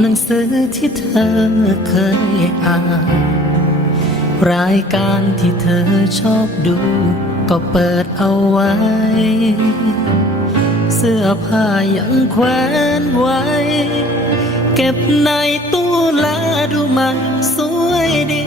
หนังสือที่เธอเคยอ่าน รายการที่เธอชอบดู ก็เปิดเอาไว้ เสื้อผ้ายังแขวนไว้ เก็บในตู้แลดูมันสวยดี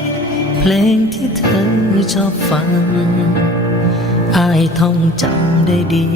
เพลงที่เธอชอบฟัง อายท่องจำได้ดี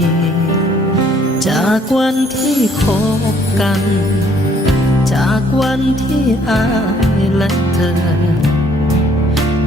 จากวันที่คบกัน จากวันที่อายและเธอ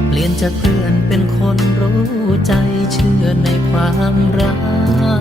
เปลี่ยนจากเพื่อนเป็นคนรู้ใจเชื่อในความรั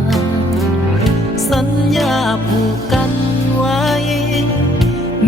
ก สัญญาผูกกันไว้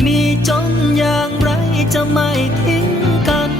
มีจนอย่างไรจะไม่ทิ้งกัน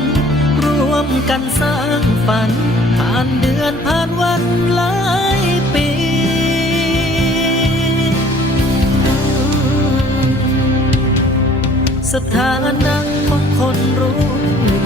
ร่วมกันสร้างฝัน ผ่านเดือนผ่านวันลา สถานะของคนรู้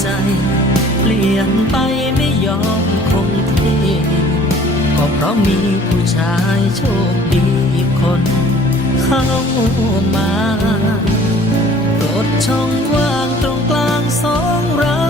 ใจ เปลี่ยนไปไม่ยอมคงที่ก็เพราะมีผู้ชายโชคดีคน เข้ามาโปรดช่องว่างตรงกลางสองเรา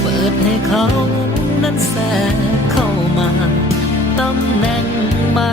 เปิดให้เขานั้นแทรกเข้ามาตำแหน่งใหม่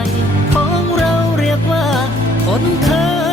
ของเราเรียกว่าคนเคย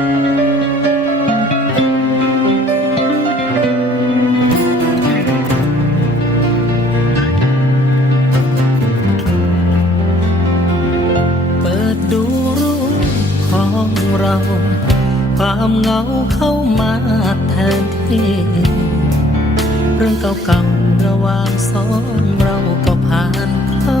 เรื่องเก่าๆระหว่างสองเราก็ผ่านเข้า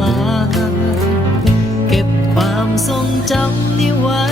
มา เก็บความทรงจำนี้ไว้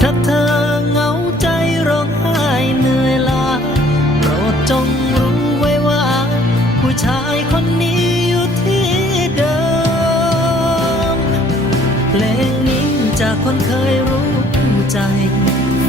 ถ้าเธอเหงาใจร้องไห้เหนื่อยล้าโปรดจงรู้ไว้ว่า ผู้ชายคนนี้อยู่ที่เดิมเพลงนี้จากคนเคยรู้ใจ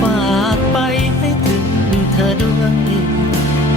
ฝากไปให้เธอ ด้วย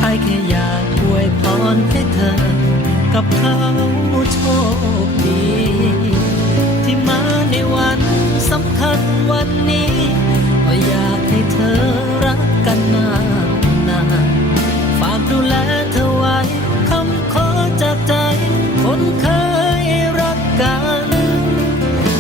ไอ้แค่อยากอวยพรให้เธอ กับเขาโชคดี ที่มาในวันสำคัญวันนี้ ก็อยากให้เธอรักกันนานนานๆฝากดูแลเธอไว้คำขอจากใจ คนเคยรักกัน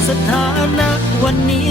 สถานะวันนี้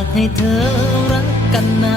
ากให้เธอรักกันนา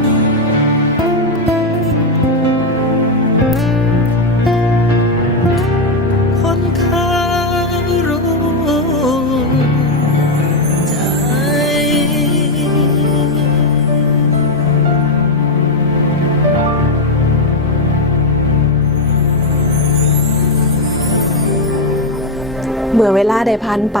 มื่อเวลาได้ผ่านไป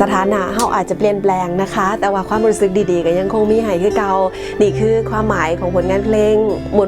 สถานะเฮาอาจจะเปลี่ยนแปลงนะคะ แต่ว่าความรู้สึกดีๆก็ยังคงมีให้คือเก่านี่คือความหมายของผลงานเพลง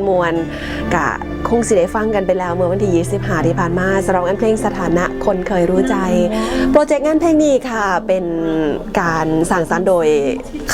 มวลๆกะคงสิได้ฟังกันไปแล้วเมื่อวันที่25ที่ผ่านมาสำหรับงานเพลงสถานะคนเคยรู้ใจ โปรเจกต์งานเพลงนี้ค่ะเป็นการสั่งสรรค์โดย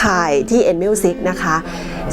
ค่ายที่ N Music นะคะ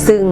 ซึ่ง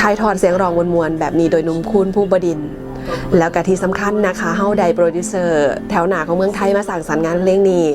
ถ่ายทอดเสียงร้องมวลๆแบบนี้โดยนุ่มคุณผู้บดินทร์ แล้วก็ที่สำคัญนะคะเฮาไดโปรดิวเซอร์แถวหน้าของเมืองไทยมาสั่งสรรค์งานเพลงนี้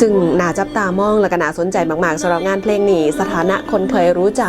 ซึ่งน่าจับตามองและก็น่าสนใจมากๆสำหรับงานเพลงนี้ สถานะคนเคยรู้ใจ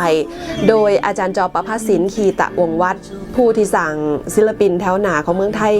โดยอาจารย์จอประภาสินคีตะวงวัดผู้ที่สั่งศิลปินแถวหน้าของเมืองไทย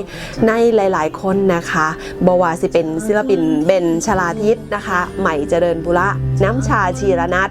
ในหลาย ๆ คนนะคะบว่าสิเป็นศิลปินเบนชลาทิศนะคะ ใหม่เจริญบุระน้ำชาชีรนัท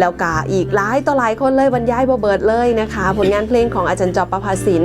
แล้วก็อีกหลายต่อหลายคนเลยบรรยายบ่เบิดเลยนะคะ ผลงานเพลงของอาจารย์จอประภาสิน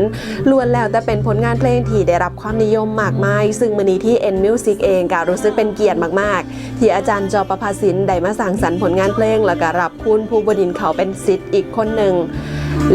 ล้วนแล้วแต่เป็นผลงานเพลงที่ได้รับความนิยมมากมาย ซึ่งมือนี้ที่ N Music เองก็รู้สึกเป็นเกียรติมากๆ ที่อาจารย์จอประภาสินได้มาสั่งสรรค์ผลงานเพลง แล้วก็รับคุณผู้บดินทร์เขาเป็นสิทธิ์อีกคนหนึ่ง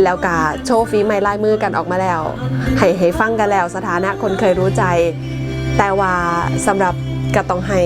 แล้วก็โชว์ฝีไม้ลายมือกันออกมาแล้วให้ให้ฟังกันแล้วสถานะคนเคยรู้ใจ แต่ว่าสำหรับ ก็ต้องให้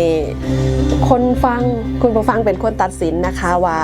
คนฟังคุณผู้ฟังเป็นคนตัดสินนะคะว่า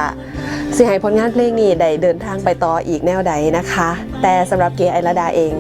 สิให้ผลงานเพลงนี้ได้เดินทางไปต่ออีกแนวใดนะคะ แต่สำหรับเกียร์ไอรดาเอง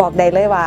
บอกได้เลยว่า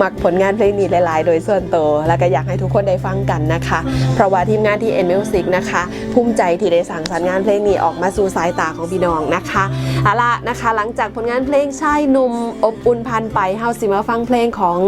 มักผลงานเพลงนี้หลายๆ โดยส่วนตัวแล้วก็อยากให้ทุกคนได้ฟังกันนะคะ เพราะว่าทีมงานที่ N Music นะคะ ภูมิใจที่ได้สั่งสรรค์งานเพลงนี้ออกมาสู่สายตาของพี่น้องนะคะเอาล่ะนะคะ หลังจากผลงานเพลงชายหนุ่มอบอุ่นพันไปเฮาสิมาฟังเพลงของ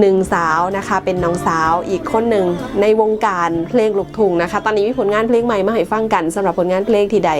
หนึ่งสาวนะคะ เป็นน้องสาวอีกคนหนึ่งในวงการเพลงลูกทุ่งนะคะ ตอนนี้มีผลงานเพลงใหม่มาให้ฟังกันสำหรับผลงานเพลงที่ใด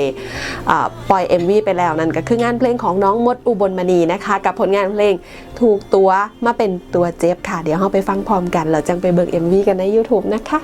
อ่าปล่อย MV ไปแล้วนั่นก็คืองานเพลงของน้องมดอุบลมณีนะคะ กับผลงานเพลงถูกตัวมาเป็นตัวัวเจ็บค่ะ เดี๋ยวเราไปฟังพร้อมกันแล้วจังไปเบิก MV กันใน YouTube นะคะ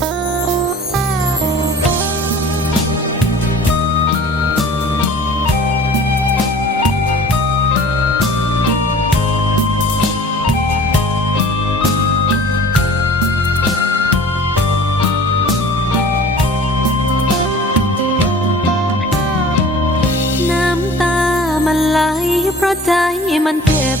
มันเก็บ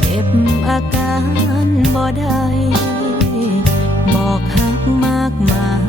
เก็บอาการบ่ได้บอกหักมากมาย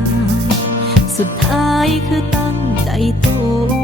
สุดท้ายคือตั้งใจตัว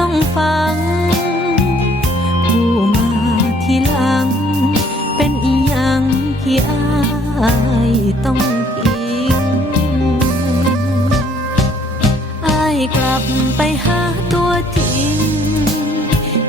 ต้องฟัง ผู้มาทีหลัง เป็นอีหยังที่อายต้องทิ้งอายกลับไปหาตัวจริง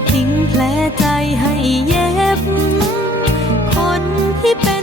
ทิ้งแผลใจให้เย็บ คนที่เป็น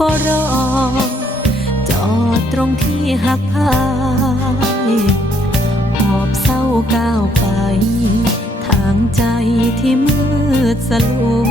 บรอจอดตรงที่หักพายหอบเศร้าก้าวไป ทางใจที่มืดสลัว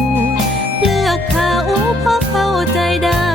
เลือกเขาเพราะเข้าใจได้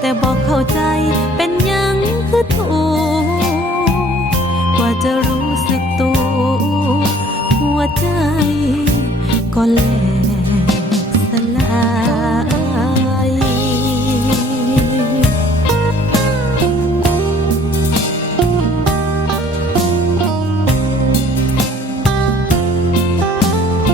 แต่บอกเข้าใจเป็นยังคือถูกกว่าจะรู้สึกตัว หัวใจก็แหล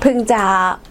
เพิ่งจะ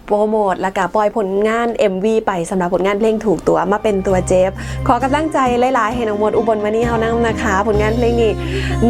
โปรโมทและก็ปล่อยผลงาน MV ไปสำหรับผลงานเพลงถูกตัวมาเป็นตัวเจฟ ขอกำลังใจหลายๆ ให้น้องมดอุบลวันนี้เฮานั่งนะคะ ผลงานเพลงนี้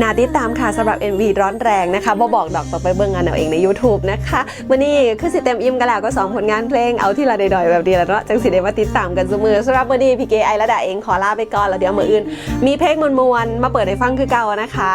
นาติดตามค่ะสำหรับ MV ร้อนแรงนะคะบ่บอกดอกต่อไปเบิ่งงานเอาเองใน YouTube นะคะวันนี้คือสิเต็มอิ่มกันแล้วก็ 2 ผลงานเพลงเอาที่ละดอยๆแบบนี้แล้วเนาะจังสิได้มาติดตามกันเสมอสำหรับวันนี้พี่เกไอระดาเองขอลาไปก่อนแล้วเดี๋ยวมื้ออื่น มีเพลงมวลๆมาเปิดให้ฟังคือเก่านะคะ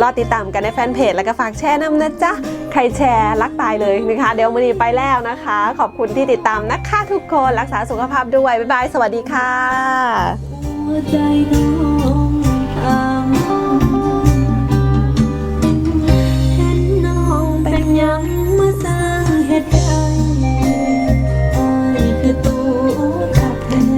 รอติดตามกันในแฟนเพจแล้วก็ฝากแชร์น้ำนะจ๊ะ ใครแชร์รักตายเลยนะคะ เดี๋ยวมันีไปแล้วนะคะ ขอบคุณที่ติดตามนะคะทุกคนรักษาสุขภาพด้วย บ๊ายบาย สวัสดีค่ะหัวใ